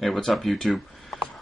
Hey, what's up YouTube?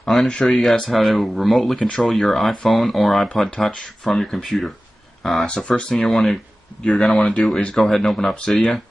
I'm going to show you guys how to remotely control your iPhone or iPod Touch from your computer. Uh, so first thing you want to you're going to want to do is go ahead and open up Cydia.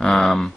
Um,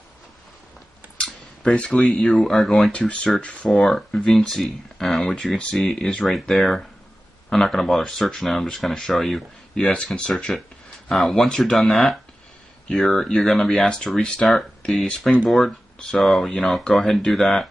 basically, you are going to search for Veency, uh, which you can see is right there. I'm not going to bother searching it. I'm just going to show you. You guys can search it. Uh, once you're done that, you're you're going to be asked to restart the Springboard. So you know, go ahead and do that.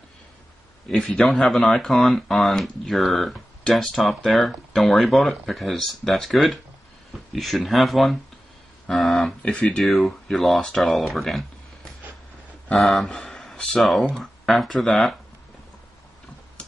If you don't have an icon on your desktop there, don't worry about it because that's good. You shouldn't have one. Um, if you do, you're lost, start all over again. Um, so, after that,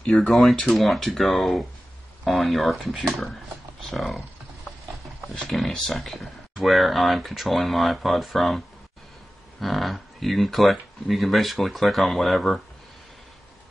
you're going to want to go on your computer. So, just give me a sec here. Where I'm controlling my iPod from. Uh, you can click, you can basically click on whatever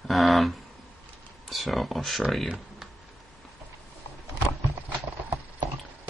um, so I'll show you.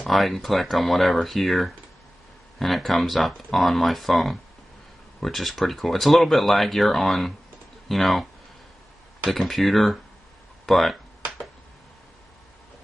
I can click on whatever here and it comes up on my phone which is pretty cool. It's a little bit laggier on you know the computer but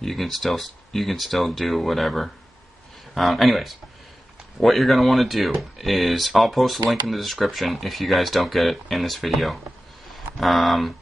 you can still you can still do whatever. Um, anyways, what you're going to want to do is I'll post a link in the description if you guys don't get it in this video. Um,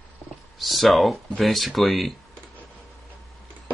so basically,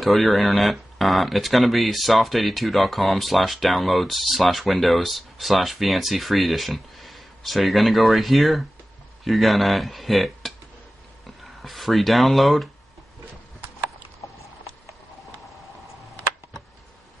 go to your internet. Uh, it's going to be soft82.com slash downloads slash windows slash VNC free edition. So you're going to go right here. You're going to hit free download.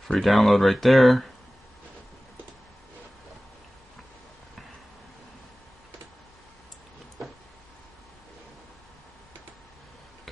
Free download right there.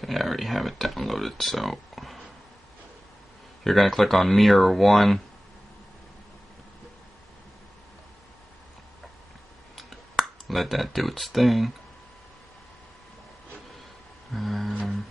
Okay, I already have it downloaded, so you're going to click on Mirror 1. Let that do its thing. Um,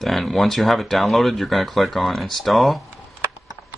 then once you have it downloaded, you're going to click on Install.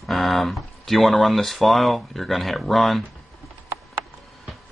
Um, do you want to run this file? You're going to hit Run.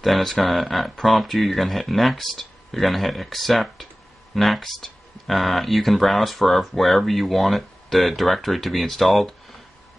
Then it's going to prompt you. You're going to hit next. You're going to hit accept, next. Uh, you can browse for wherever you want it, the directory to be installed.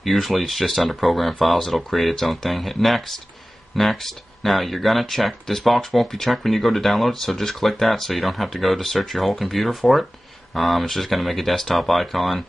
Usually it's just under program files. It'll create its own thing. Hit next, next. Now you're going to check. This box won't be checked when you go to download, so just click that so you don't have to go to search your whole computer for it. Um, it's just going to make a desktop icon.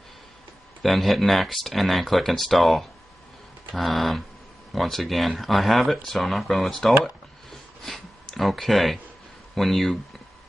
Then hit next and then click install. Um, once again, I have it, so I'm not going to install it. Okay, when you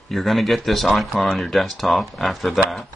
you're gonna get this icon on your desktop. After that,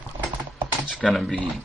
it's gonna be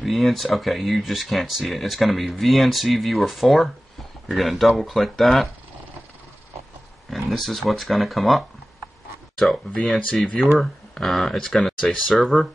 VNC. Okay, you just can't see it. It's gonna be VNC Viewer 4. You're gonna double click that, and this is what's gonna come up. So VNC Viewer. Uh, it's gonna say Server.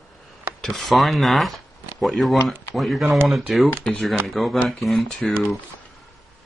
To find that, what you're want what you're gonna want to do is you're gonna go back into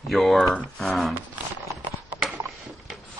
your um,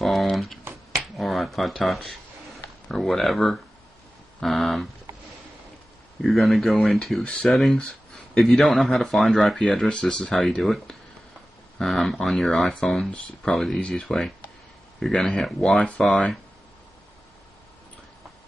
phone or iPod Touch or whatever. Um, you're going to go into settings. If you don't know how to find your IP address, this is how you do it. Um, on your iPhones, probably the easiest way. You're going to hit Wi-Fi.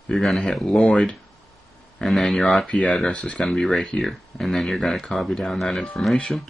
You're going to hit Lloyd. And then your IP address is going to be right here. And then you're going to copy down that information.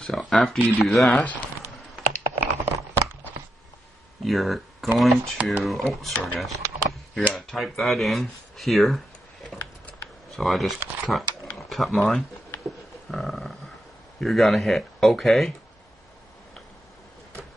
So after you do that, you're going to, oh, sorry guys, you're going to type that in here. So I just cut, cut mine. Uh, you're going to hit OK.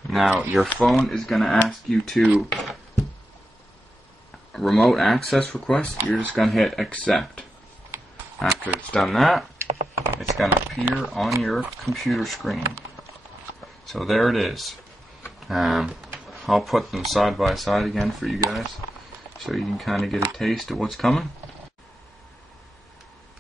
Now your phone is going to ask you to remote access request. You're just going to hit accept. After it's done that, it's going to appear on your computer screen. So there it is. Um, I'll put them side by side again for you guys so you can kind of get a taste of what's coming.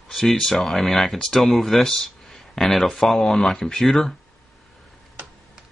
See, so I mean I can still move this and it'll follow on my computer.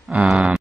Um,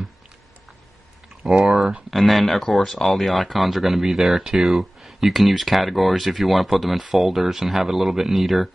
or and then of course all the icons are going to be there too. You can use categories if you want to put them in folders and have it a little bit neater.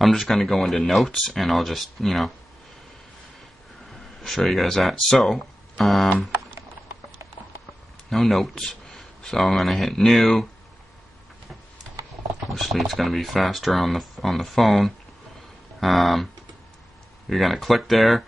I'm just going to go into notes and I'll just, you know, show you guys that. So, um, no notes. So I'm gonna hit new. Obviously, it's gonna be faster on the on the phone. Um, you're gonna click there.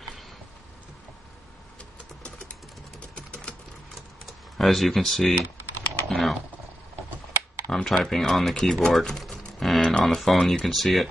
As you can see, you know, I'm typing on the keyboard, and on the phone you can see it.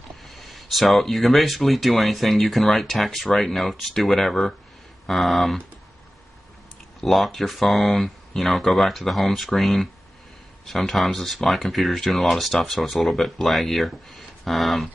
So you can basically do anything. You can write text, write notes, do whatever. Um, lock your phone, you know, go back to the home screen. Sometimes my computer's doing a lot of stuff, so it's a little bit laggier. Um,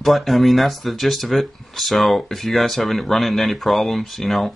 but I mean, that's the gist of it. So if you guys haven't run into any problems, you know,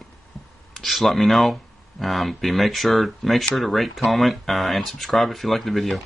just let me know. Um, be make sure make sure to rate, comment, uh, and subscribe if you like the video.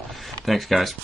Thanks, guys.